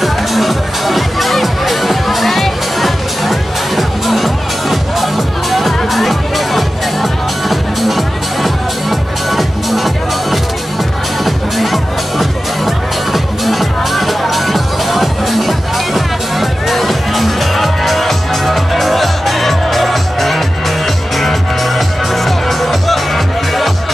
Can't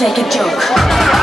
take a joke.